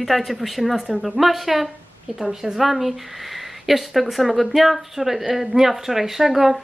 Witajcie w 18 vlogmasie. Witam się z Wami. Jeszcze tego samego dnia, wczoraj, e, dnia wczorajszego,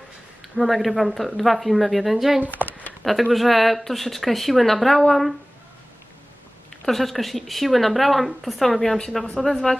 bo nagrywam to dwa filmy w jeden dzień, dlatego że troszeczkę siły nabrałam. Troszeczkę si siły nabrałam, postanowiłam się do Was odezwać.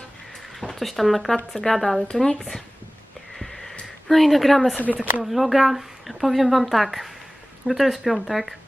Coś tam na klatce gada, ale to nic. No i nagramy sobie takiego vloga. Powiem Wam tak, jutro jest piątek.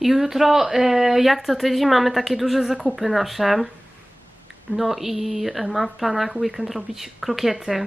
Jutro, e, jak co tydzień, mamy takie duże zakupy nasze. No i e, mam w planach weekend robić krokiety.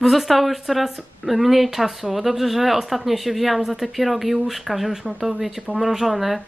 Bo zostało już coraz mniej czasu. Dobrze, że ostatnio się wzięłam za te pierogi i łóżka, że już mam to, wiecie, pomrożone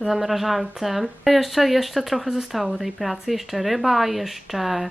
w zamrażalce. Jeszcze, jeszcze trochę zostało tej pracy. Jeszcze ryba, jeszcze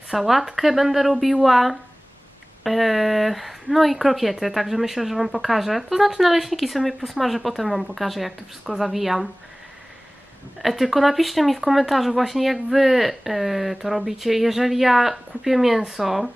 sałatkę będę robiła. Eee, No i krokiety, także myślę, że Wam pokażę. To znaczy naleśniki sobie posmażę, potem Wam pokażę, jak to wszystko zawijam. E, Tylko napiszcie mi w komentarzu właśnie, jak Wy e, to robicie. Jeżeli ja kupię mięso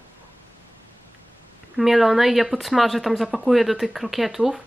mielone i je podsmażę, tam zapakuję do tych krokietów,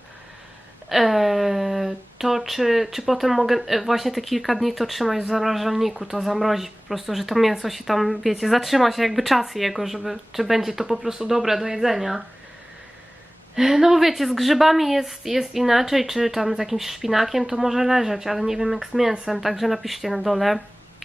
e, to czy, czy potem mogę e, właśnie te kilka dni to trzymać w zamrażalniku, to zamrozić po prostu, że to mięso się tam, wiecie, zatrzyma się jakby czas jego, żeby, czy będzie to po prostu dobre do jedzenia. E, No bo wiecie, z grzybami jest, jest inaczej, czy tam z jakimś szpinakiem to może leżeć, ale nie wiem jak z mięsem, także napiszcie na dole.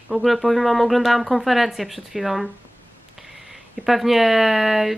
W ogóle powiem wam, oglądałam konferencję przed chwilą. I pewnie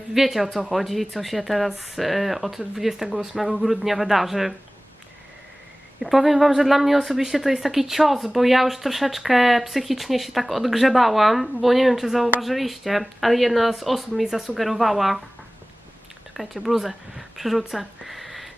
wiecie o co chodzi, co się teraz e, od 28 grudnia wydarzy. I powiem wam, że dla mnie osobiście to jest taki cios, bo ja już troszeczkę psychicznie się tak odgrzebałam, bo nie wiem czy zauważyliście, ale jedna z osób mi zasugerowała, czekajcie, bluzę przerzucę.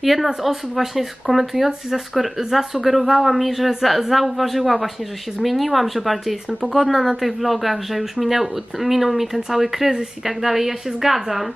Jedna z osób właśnie komentujących zasuger- zasugerowała mi, że za- zauważyła właśnie, że się zmieniłam, że bardziej jestem pogodna na tych vlogach, że już minął, minął mi ten cały kryzys i tak dalej. Ja się zgadzam.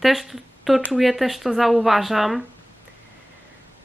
Też to czuję, też to zauważam.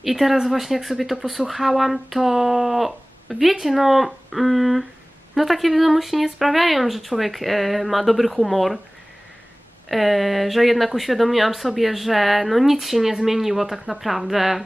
I teraz właśnie jak sobie to posłuchałam, to wiecie, no, mm, no takie wiadomości nie sprawiają, że człowiek e, ma dobry humor. E, że jednak uświadomiłam sobie, że no nic się nie zmieniło tak naprawdę,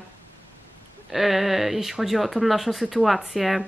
e, jeśli chodzi o tą naszą sytuację.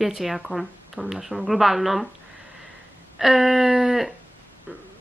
Wiecie jaką? Tą naszą globalną.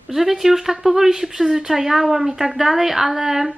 Że wiecie, już tak powoli się przyzwyczajałam i tak dalej, ale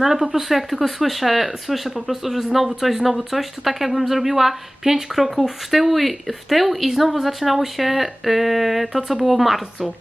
no ale po prostu jak tylko słyszę, słyszę po prostu, że znowu coś, znowu coś, to tak jakbym zrobiła pięć kroków w tył i, w tył i znowu zaczynało się yy, to, co było w marcu.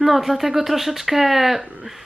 No, dlatego troszeczkę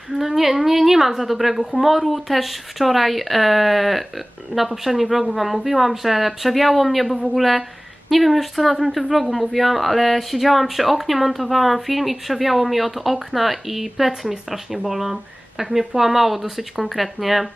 no nie, nie, nie mam za dobrego humoru. Też wczoraj e, na poprzednim vlogu Wam mówiłam, że przewiało mnie, bo w ogóle nie wiem już co na tym, tym vlogu mówiłam, ale siedziałam przy oknie, montowałam film i przewiało mi od okna i plecy mnie strasznie bolą. Tak mnie połamało dosyć konkretnie.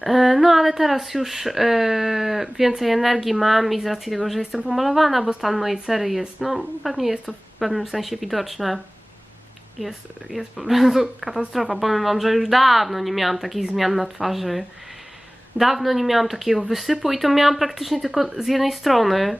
E, No ale teraz już e, więcej energii mam i z racji tego, że jestem pomalowana, bo stan mojej cery jest, no pewnie jest to w pewnym sensie widoczne. Jest, jest po prostu katastrofa. Powiem wam, że już dawno nie miałam takich zmian na twarzy. Dawno nie miałam takiego wysypu i to miałam praktycznie tylko z jednej strony.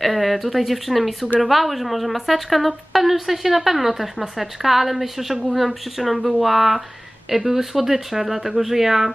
E, tutaj dziewczyny mi sugerowały, że może maseczka, no w pewnym sensie na pewno też maseczka, ale myślę, że główną przyczyną była, e, były słodycze, dlatego że ja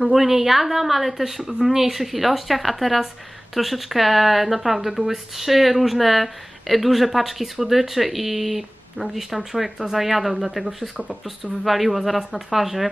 ogólnie jadam, ale też w mniejszych ilościach, a teraz troszeczkę naprawdę były z trzy różne e, duże paczki słodyczy i no gdzieś tam człowiek to zajadał, dlatego wszystko po prostu wywaliło zaraz na twarzy.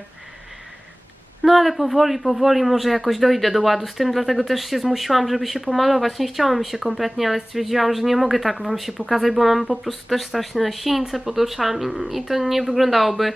No ale powoli, powoli może jakoś dojdę do ładu z tym, dlatego też się zmusiłam, żeby się pomalować. Nie chciało mi się kompletnie, ale stwierdziłam, że nie mogę tak wam się pokazać, bo mam po prostu też straszne sińce pod oczami i to nie wyglądałoby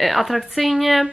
e, atrakcyjnie.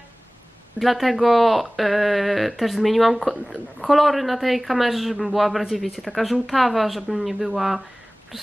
Dlatego e, też zmieniłam ko- kolory na tej kamerze, żebym była bardziej, wiecie, taka żółtawa, żebym nie była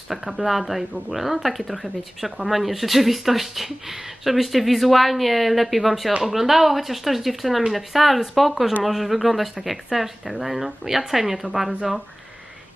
taka blada i w ogóle, no takie trochę, wiecie, przekłamanie rzeczywistości, żebyście wizualnie lepiej Wam się oglądało, chociaż też dziewczyna mi napisała, że spoko, że możesz wyglądać tak jak chcesz i tak dalej, no ja cenię to bardzo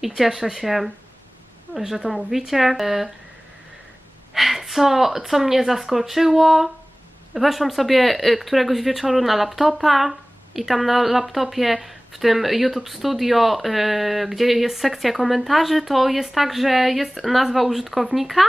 i cieszę się, że to mówicie. E, Co, co mnie zaskoczyło, weszłam sobie y, któregoś wieczoru na laptopa i tam na laptopie w tym YouTube Studio, y, gdzie jest sekcja komentarzy, to jest tak, że jest nazwa użytkownika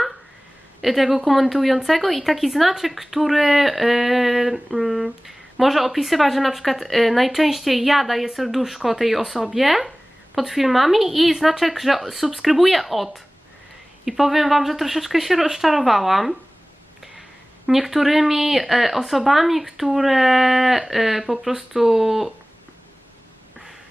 y, tego komentującego i taki znaczek, który y, mm, może opisywać, że na przykład najczęściej ja daję serduszko tej osobie pod filmami i znaczek, że subskrybuję od. I powiem Wam, że troszeczkę się rozczarowałam niektórymi osobami, które po prostu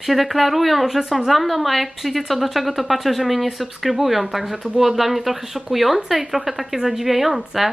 się deklarują, że są za mną, a jak przyjdzie co do czego, to patrzę, że mnie nie subskrybują. Także to było dla mnie trochę szokujące i trochę takie zadziwiające.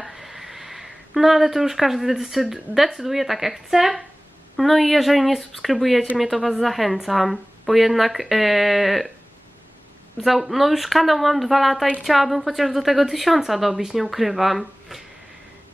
No ale to już każdy decyd- decyduje tak jak chce. No i jeżeli nie subskrybujecie mnie, to Was zachęcam, bo jednak za, no już kanał mam dwa lata i chciałabym chociaż do tego tysiąca dobić, nie ukrywam.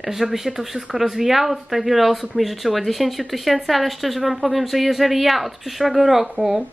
Żeby się to wszystko rozwijało, tutaj wiele osób mi życzyło 10 tysięcy, ale szczerze Wam powiem, że jeżeli ja od przyszłego roku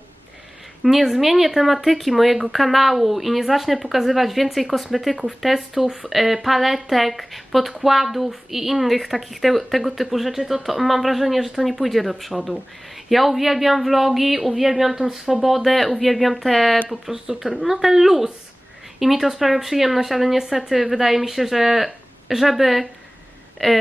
nie zmienię tematyki mojego kanału i nie zacznę pokazywać więcej kosmetyków, testów, e, paletek, podkładów i innych takich te, tego typu rzeczy, to, to mam wrażenie, że to nie pójdzie do przodu. Ja uwielbiam vlogi, uwielbiam tą swobodę, uwielbiam te po prostu ten, no ten luz. I mi to sprawia przyjemność, ale niestety wydaje mi się, że żeby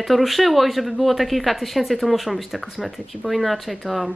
to ruszyło i żeby było te kilka tysięcy, to muszą być te kosmetyki, bo inaczej to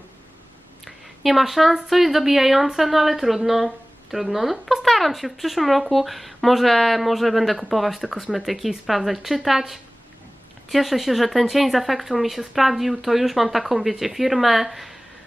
nie ma szans, coś dobijające, no ale trudno. Trudno. No, postaram się w przyszłym roku. Może, może będę kupować te kosmetyki, sprawdzać, czytać. Cieszę się, że ten cień z efektu mi się sprawdził. To już mam taką, wiecie, firmę,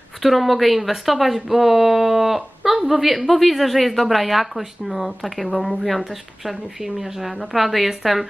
w którą mogę inwestować, bo, no, bo, wie, bo widzę, że jest dobra jakość. No, tak jak Wam mówiłam też w poprzednim filmie, że naprawdę jestem, e,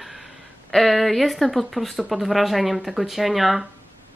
jestem po prostu pod wrażeniem tego cienia.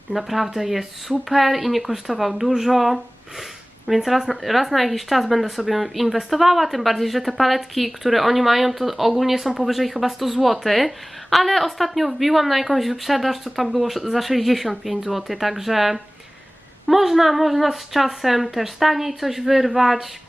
Naprawdę jest super i nie kosztował dużo. Więc raz, na- raz na jakiś czas będę sobie inwestowała, tym bardziej, że te paletki, które oni mają, to ogólnie są powyżej chyba 100 zł, ale ostatnio wbiłam na jakąś wyprzedaż, to tam było za 65 zł, także można, można z czasem też taniej coś wyrwać.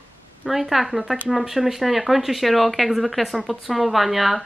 No i tak, no takie mam przemyślenia. Kończy się rok, jak zwykle są podsumowania.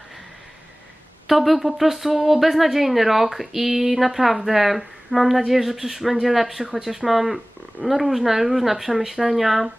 To był po prostu beznadziejny rok i naprawdę mam nadzieję, że przyszły będzie lepszy, chociaż mam no różne, różne przemyślenia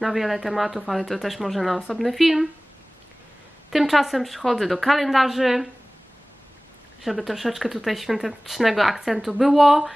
na wiele tematów, ale to też może na osobny film. Tymczasem przychodzę do kalendarzy, żeby troszeczkę tutaj świątecznego akcentu było.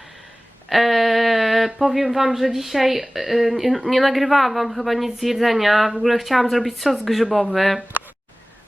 Eee, powiem Wam, że dzisiaj e, nie, nie nagrywałam Wam chyba nic z jedzenia. W ogóle chciałam zrobić sos grzybowy.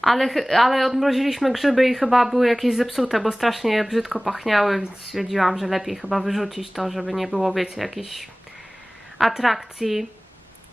Ale, ale odmroziliśmy grzyby i chyba były jakieś zepsute, bo strasznie brzydko pachniały, więc stwierdziłam, że lepiej chyba wyrzucić to, żeby nie było, wiecie, jakichś atrakcji.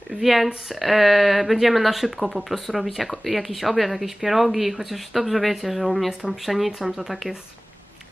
Więc e, będziemy na szybko po prostu robić jako, jakiś obiad, jakieś pierogi, chociaż dobrze wiecie, że u mnie z tą pszenicą to tak jest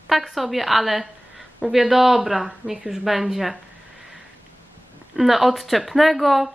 tak sobie, ale mówię, dobra, niech już będzie. Na odczepnego.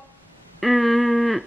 Mm,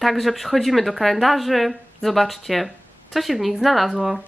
Także przechodzimy do kalendarzy. Zobaczcie, co się w nich znalazło.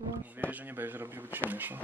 Mówię, że nie będziesz robił, bo ci się miesza.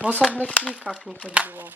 W osobnych plikach mi chodziło.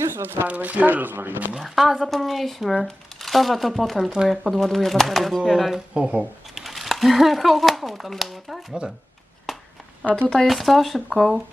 Już rozwarłeś, tak? rozwaliłem, no? A, zapomnieliśmy. Dobra, to potem, to jak podładuję baterię, otwieraj. Ho, ho. ho, ho, ho tam było, tak? No tak. A tutaj jest co? Szybko.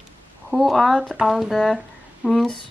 Who at all the means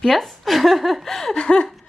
pies?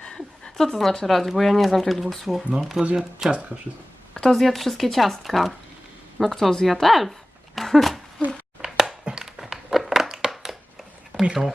Co to znaczy radź, bo ja nie znam tych dwóch słów. No, to zjadł ciastka wszystko. Kto zjadł wszystkie ciastka? No kto zjadł? Elf. Michał.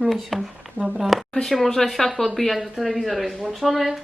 Misiu, dobra. Trochę się może światło odbijać, bo telewizor jest włączony.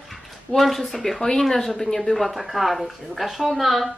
Włączę sobie choinę, żeby nie była taka, wiecie, zgaszona.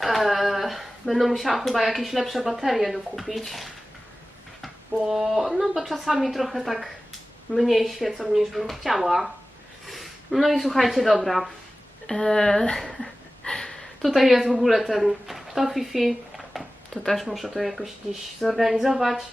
Eee, będę musiała chyba jakieś lepsze baterie dokupić. Bo, no bo czasami trochę tak mniej świecą niż bym chciała. No i słuchajcie, dobra. Eee, tutaj jest w ogóle ten Tofifi. To też muszę to jakoś gdzieś zorganizować.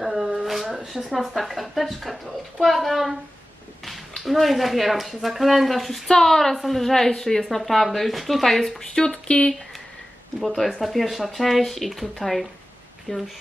Eee, 16 karteczka to odkładam. No i zabieram się za kalendarz. Już coraz lżejszy jest naprawdę. Już tutaj jest puściutki, bo to jest ta pierwsza część i tutaj już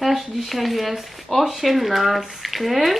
też dzisiaj jest 18.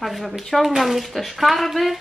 Także wyciągam już te szkarby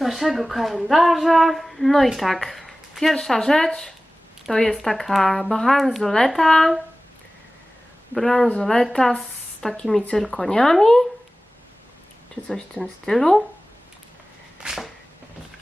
naszego kalendarza. No i tak, pierwsza rzecz to jest taka bransoleta. Bransoleta z takimi cyrkoniami, czy coś w tym stylu.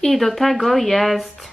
I do tego jest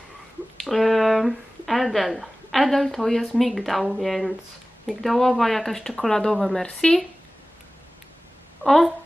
yy, Eldel. Edel to jest migdał, więc migdałowa, jakaś czekoladowa merci. O!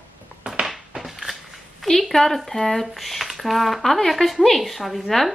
I karteczka, ale jakaś mniejsza widzę.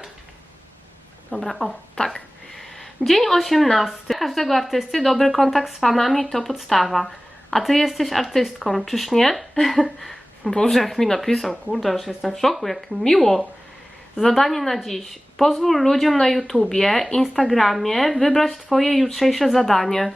Dobra, o, tak. Dzień 18. Każdego artysty dobry kontakt z fanami to podstawa. A ty jesteś artystką, czyż nie? Boże, jak mi napisał, kurde, już jestem w szoku, jak miło. Zadanie na dziś. Pozwól ludziom na YouTubie, Instagramie wybrać twoje jutrzejsze zadanie.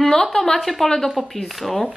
No to macie pole do popisu.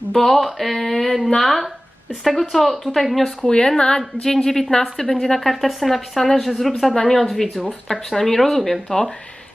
Bo yy, na z tego co tutaj wnioskuję, na dzień 19 będzie na karteczce napisane, że zrób zadanie od widzów. Tak przynajmniej rozumiem to.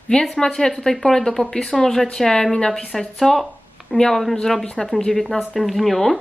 Więc macie tutaj pole do popisu, możecie mi napisać, co miałabym zrobić na tym 19 dniu.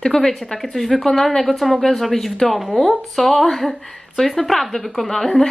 Tylko wiecie, takie coś wykonalnego, co mogę zrobić w domu, co, co jest naprawdę wykonalne.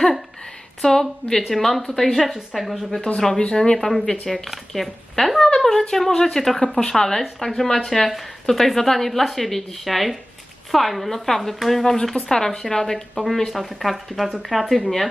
Co, wiecie, mam tutaj rzeczy z tego, żeby to zrobić, że nie tam, wiecie, jakieś takie ten, no ale możecie, możecie trochę poszaleć, także macie tutaj zadanie dla siebie dzisiaj. Fajnie, naprawdę, powiem wam, że postarał się Radek i pomyślał te kartki bardzo kreatywnie.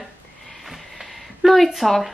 No i co?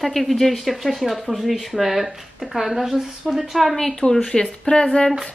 Tak jak widzieliście wcześniej, otworzyliśmy te kalendarze ze słodyczami. Tu już jest prezent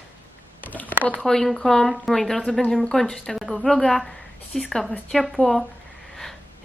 pod choinką. Moi drodzy, będziemy kończyć tego vloga. Ściskam Was ciepło.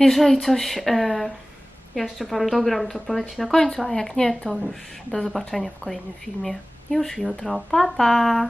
Jeżeli coś e, jeszcze Wam dogram, to poleci na końcu, a jak nie, to już do zobaczenia w kolejnym filmie. Już jutro. Pa, pa!